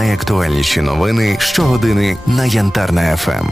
Найактуальніші новини щогодини на Янтарна ФМ.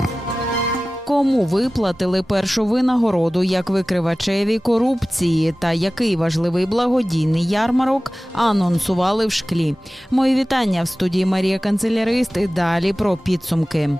Кому виплатили першу винагороду як викривачеві корупції та який важливий благодійний ярмарок анонсували в шклі? Мої вітання в студії Марія Канцелярист і далі про підсумки.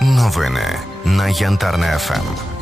Новини на Янтарна ФМ.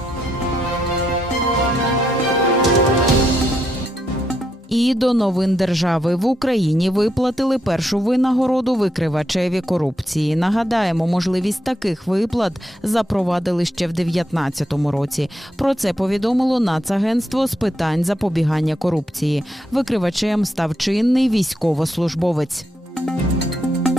І до новин держави в Україні виплатили першу винагороду викривачеві корупції. Нагадаємо, можливість таких виплат запровадили ще в 2019 році. Про це повідомило Нацагентство з питань запобігання корупції. Викривачем став чинний військовослужбовець.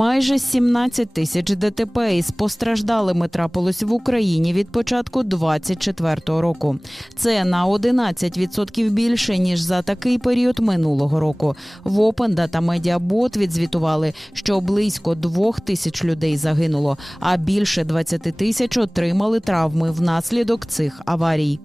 Майже 17 тисяч ДТП із постраждалими трапилось в Україні від початку 24-го року. Це на 11% більше ніж за такий період минулого року. В Data Media Bot відзвітували, що близько двох тисяч людей загинуло, а більше 20 тисяч отримали травми внаслідок цих аварій.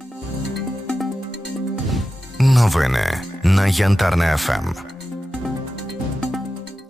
Новини на Янтарна ФМ.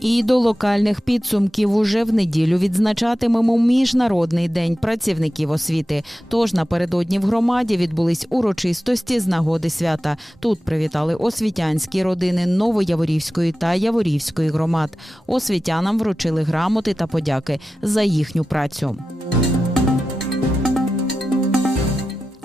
І до локальних підсумків уже в неділю відзначатимемо міжнародний день працівників освіти. Тож напередодні в громаді відбулись урочистості з нагоди свята. Тут привітали освітянські родини Новояворівської та Яворівської громад. Освітянам вручили грамоти та подяки за їхню працю.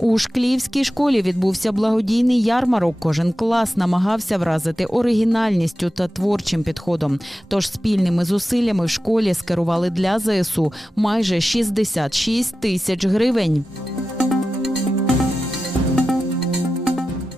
У шклівській школі відбувся благодійний ярмарок. Кожен клас намагався вразити оригінальністю та творчим підходом. Тож спільними зусиллями в школі скерували для ЗСУ майже 66 тисяч гривень.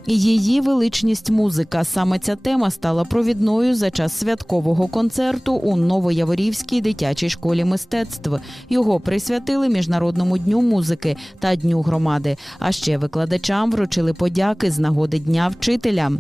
Її величність музика. Саме ця тема стала провідною за час святкового концерту у Новояворівській дитячій школі мистецтв. Його присвятили Міжнародному дню музики та Дню громади. А ще викладачам вручили подяки з нагоди Дня вчителя.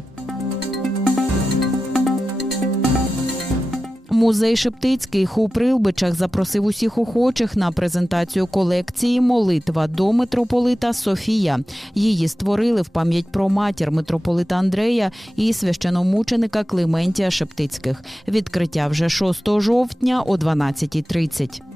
Музей Шептицьких у Прилбичах запросив усіх охочих на презентацію колекції Молитва до митрополита Софія. Її створили в пам'ять про матір митрополита Андрея і священомученика Клементія Шептицьких. Відкриття вже 6 жовтня о 12.30.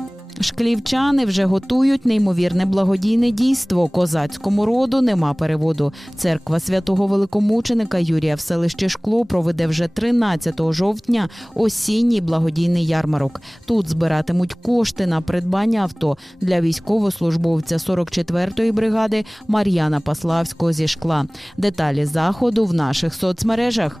Шклівчани вже готують неймовірне благодійне дійство. Козацькому роду нема переводу. Церква святого великомученика Юрія в селищі Шкло проведе вже 13 жовтня осінній благодійний ярмарок. Тут збиратимуть кошти на придбання авто для військовослужбовця 44-ї бригади Мар'яна Паславського зі шкла. Деталі заходу в наших соцмережах.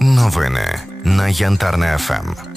Новини на Янтарна ФМ.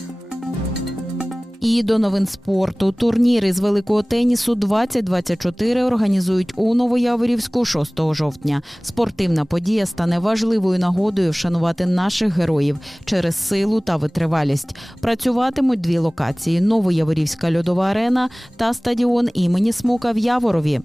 І до новин спорту. Турніри з великого тенісу 2024 організують у Новояворівську 6 жовтня. Спортивна подія стане важливою нагодою вшанувати наших героїв через силу та витривалість. Працюватимуть дві локації: Новояворівська льодова арена та стадіон імені Смука в Яворові.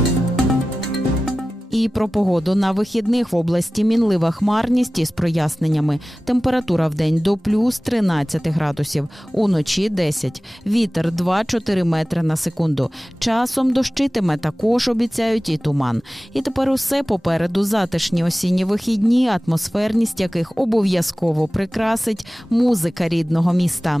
Про погоду на вихідних в області мінлива хмарність із проясненнями. Температура в день до плюс 13 градусів, уночі 10. Вітер 2-4 метри на секунду. Часом дощитиме також обіцяють і туман. І тепер усе попереду затишні осінні вихідні, атмосферність яких обов'язково прикрасить музика рідного міста.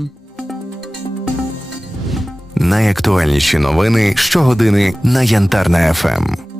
Найактуальніші новини щогодини на Янтарна ФМ.